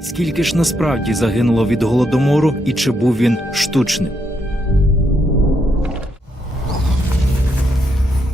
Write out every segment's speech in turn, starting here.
Скільки ж насправді загинуло від голодомору і чи був він штучним?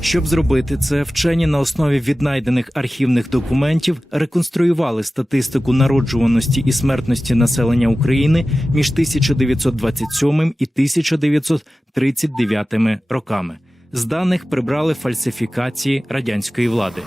Щоб зробити це, вчені на основі віднайдених архівних документів реконструювали статистику народжуваності і смертності населення України між 1927 і 1939 роками. З даних прибрали фальсифікації радянської влади.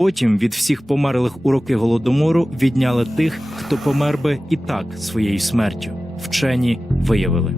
Потім від всіх померлих у роки голодомору відняли тих, хто помер би і так своєю смертю. Вчені виявили.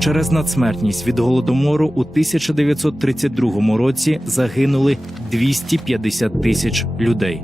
Через надсмертність від голодомору у 1932 році загинули 250 тисяч людей.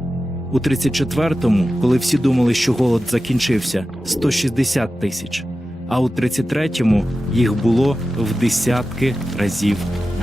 У 34-му, коли всі думали, що голод закінчився, 160 тисяч. А у 33-му їх було в десятки разів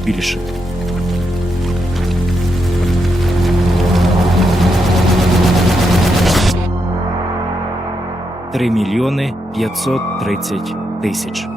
більше. Три мільйони 530 тисяч.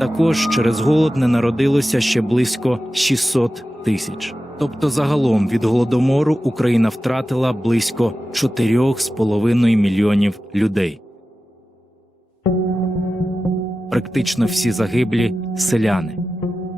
Також через голод не народилося ще близько 600 тисяч. Тобто, загалом від голодомору Україна втратила близько 4,5 мільйонів людей. Практично всі загиблі селяни.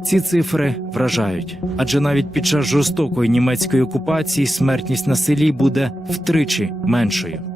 Ці цифри вражають, адже навіть під час жорстокої німецької окупації смертність на селі буде втричі меншою.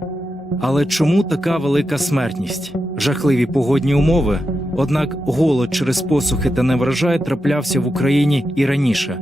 Але чому така велика смертність? Жахливі погодні умови. Однак голод через посухи та неврожай траплявся в Україні і раніше,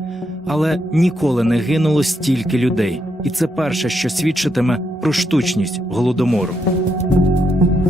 але ніколи не гинуло стільки людей, і це перше, що свідчитиме про штучність голодомору.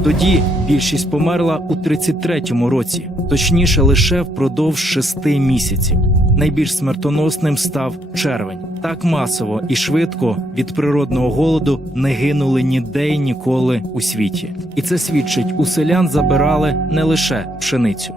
Тоді більшість померла у 33-му році, точніше лише впродовж шести місяців. Найбільш смертоносним став червень. Так масово і швидко від природного голоду не гинули ніде й ніколи у світі. І це свідчить, у селян забирали не лише пшеницю.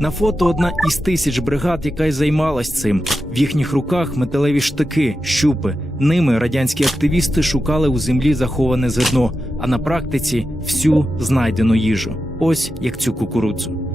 На фото одна із тисяч бригад, яка й займалась цим. В їхніх руках металеві штики, щупи. Ними радянські активісти шукали у землі заховане зерно, а на практиці всю знайдену їжу. Ось як цю кукурудзу.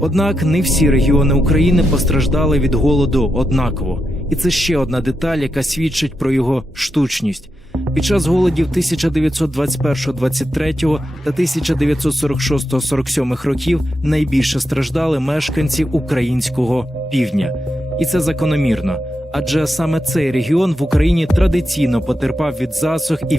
Однак не всі регіони України постраждали від голоду однаково, і це ще одна деталь, яка свідчить про його штучність. Під час голодів 1921-23 та 1946-47 років найбільше страждали мешканці українського півдня, і це закономірно. Адже саме цей регіон в Україні традиційно потерпав від засух і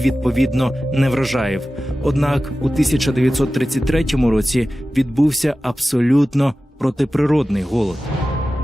відповідно неврожаїв. Однак у 1933 році відбувся абсолютно протиприродний голод.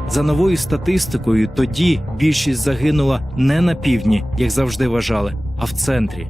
За новою статистикою, тоді більшість загинула не на півдні, як завжди вважали, а в центрі.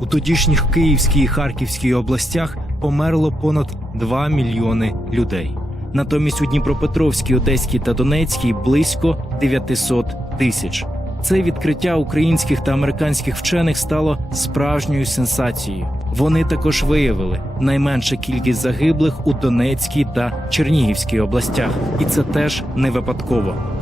У тодішніх Київській і Харківській областях померло понад 2 мільйони людей. Натомість у Дніпропетровській, Одеській та Донецькій близько 900 тисяч. Це відкриття українських та американських вчених стало справжньою сенсацією. Вони також виявили найменша кількість загиблих у Донецькій та Чернігівській областях, і це теж не випадково.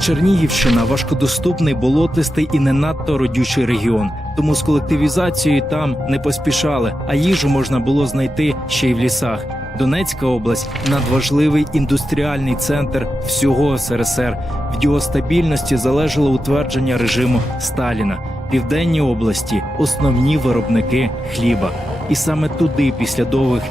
Чернігівщина важкодоступний, болотистий і не надто родючий регіон. Тому з колективізацією там не поспішали, а їжу можна було знайти ще й в лісах. Донецька область надважливий індустріальний центр всього СРСР. В його стабільності залежало утвердження режиму Сталіна. Південні області основні виробники хліба. І саме туди, після довгих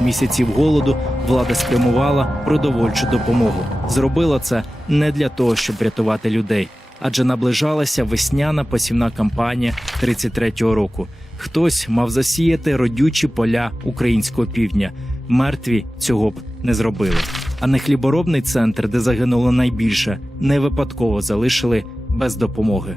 місяців голоду, влада спрямувала продовольчу допомогу. Зробила це не для того, щоб врятувати людей, адже наближалася весняна посівна кампанія 33-го року. Хтось мав засіяти родючі поля українського півдня. Мертві цього б не зробили. А не хліборобний центр, де загинуло найбільше, не випадково залишили без допомоги.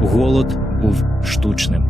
Голод був штучним.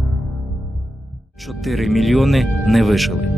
4 мільйони не вижили,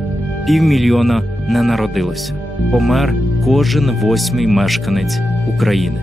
півмільйона не народилося. Помер кожен восьмий мешканець України.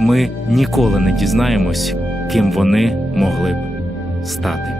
Ми ніколи не дізнаємось, ким вони могли б стати.